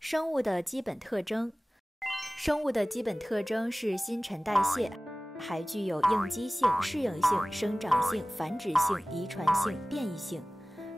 生物的基本特征，生物的基本特征是新陈代谢，还具有应激性、适应性、生长性、繁殖性、遗传性、变异性。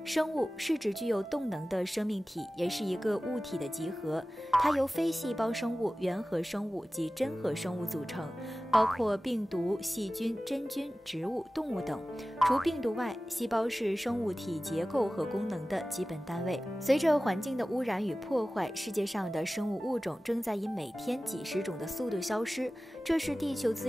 生物是指具有动能的生命体，也是一个物体的集合。它由非细胞生物、原核生物及真核生物组成，包括病毒、细菌、真菌、植物、动物等。除病毒外，细胞是生物体结构和功能的基本单位。随着环境的污染与破坏，世界上的生物物种正在以每天几十种的速度消失，这是地球资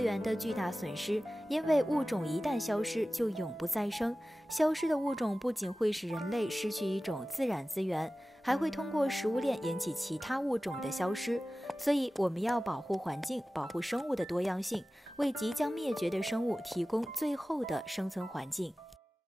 源的巨大损失。因为物种一旦消失，就永不再生。消失的物种不仅会使人类失去一种自然资源，还会通过食物链引起其他物种的消失。所以，我们要保护环境，保护生物的多样性，为即将灭绝的生物提供最后的生存环境。